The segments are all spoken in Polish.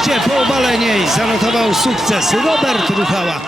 oczywiście po obalenie i zanotował sukces Robert Ruchała.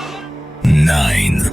Nine.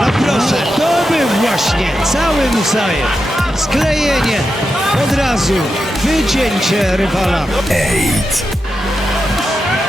No proszę, to był właśnie cały Musajew. Sklejenie, od razu wycięcie rywala. Eight.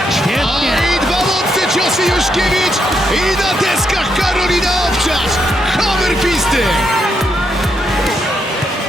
Świetnie. I dwa mocne ciosy Juszkiewicz i na deskach Karolina Owczarz. Hammer fisty.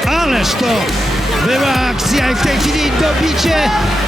Ależ to była akcja i w tej chwili dobicie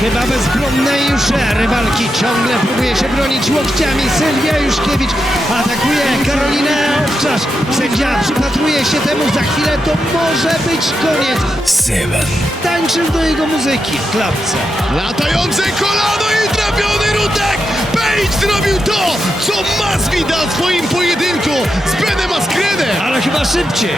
chyba bezbronnej już rywalki. Ciągle próbuje się bronić łokciami. Sylwia Juszkiewicz atakuje Karolinę Owczarz. Sędzia przypatruje się temu. Za chwilę to może być koniec. Seven. Tańczył do jego muzyki w klapce. Latające kolano i trafiony Rutek. Page zrobił to, co Masvidal w swoim pojedynku z Benem Askrenem. Ale chyba szybciej.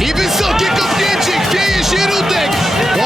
I wysokie kopnięcie, chwieje się Rutek.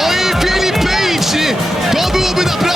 Oj, Filip Page. To byłoby naprawdę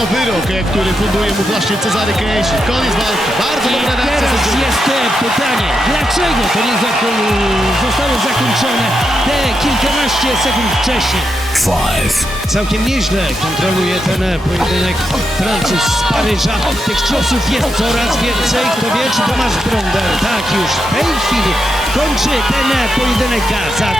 na wyrok, który funduje mu właśnie Cezary Kęsi. Koniec walki. Bardzo I dobra reakcja. teraz sędziego. jest pytanie, dlaczego to nie zako- zostało zakończone te kilkanaście sekund wcześniej? Five. Całkiem nieźle kontroluje ten e, pojedynek Francuz z Paryża. Tych ciosów jest coraz więcej. Kto wie, czy Tomasz Bronder tak już w tej chwili kończy ten e, pojedynek. A zatem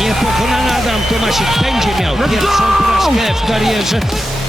niepokonany Adam Tomasik będzie miał pierwszą porażkę w karierze.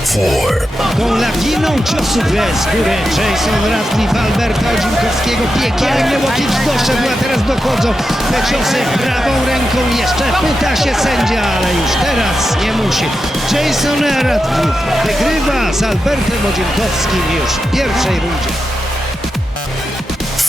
Four. Tą lawiną ciosów z góry Jason Radcliffe, Alberta Dziękowskiego, piekielny łokieć doszedł, a teraz dochodzą te ciosy prawą ręką. Jeszcze pyta się sędzia, ale już teraz nie musi. Jason Radcliffe wygrywa z Albertem Odzienkowskim już w pierwszej rundzie.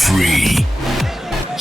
Three.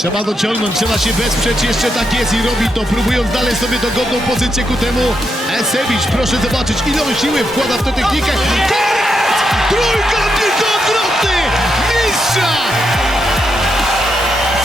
Trzeba dociągnąć, trzeba się wesprzeć, jeszcze tak jest i robi to, próbując dalej sobie dogodną pozycję ku temu. Esewicz, proszę zobaczyć, ile on siły wkłada w tę technikę. Koniec! Trójkąt tylko odwrotny! Mistrza!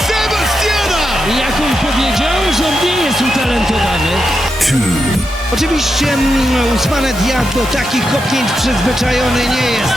Sebastiana! Jak on powiedział, że on nie jest utalentowany. Oczywiście mm, Usmane Diab do takich kopnięć przyzwyczajony nie jest.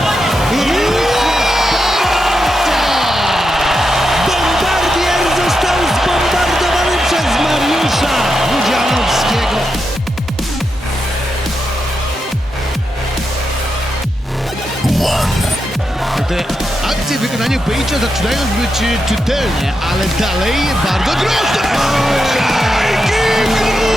Akcje w wykonaniu Page'a zaczynają być e, czytelne, ale dalej bardzo groźne!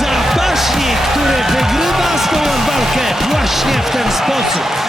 Zapaśnik, który wygrywa swoją walkę właśnie w ten sposób.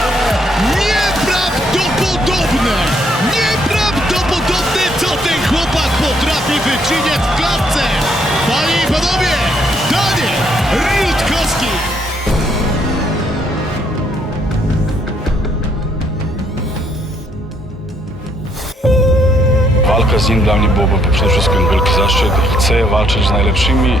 Walka z nim dla mnie byłoby przede wszystkim wielki zaszczyt. Chcę walczyć z najlepszymi.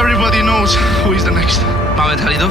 Everybody knows who is the next. Mamed Halidov?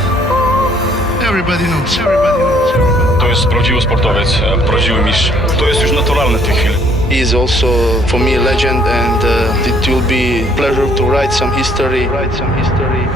Everybody knows. Everybody knows. Everybody. To jest prawdziwy sportowiec, prawdziwy mistrz. To jest już naturalne w tej chwili. He is also for me a legend, and uh, it will be a pleasure to write some history. Write some history.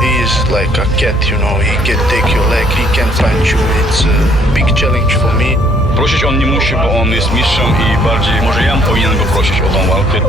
He is like a cat, you know. He can take your leg, he can punch you. It's a big challenge for me. Prosić on nie musi, bo on jest mistrzem i bardziej może ja powinien go prosić o tą walkę.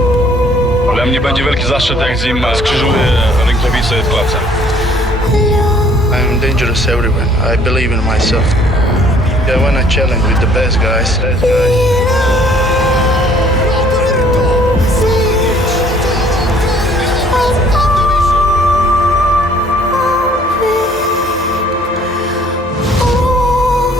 Dla mnie będzie wielki zaszczyt, jak z nim skrzyżuję rękawice klatce. I'm dangerous everywhere. I believe in myself. I wanna challenge with the best guys. Best guys.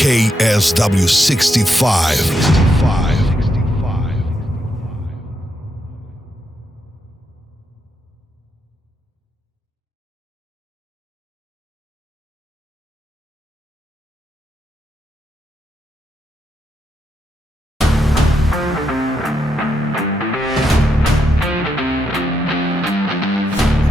KSW 65.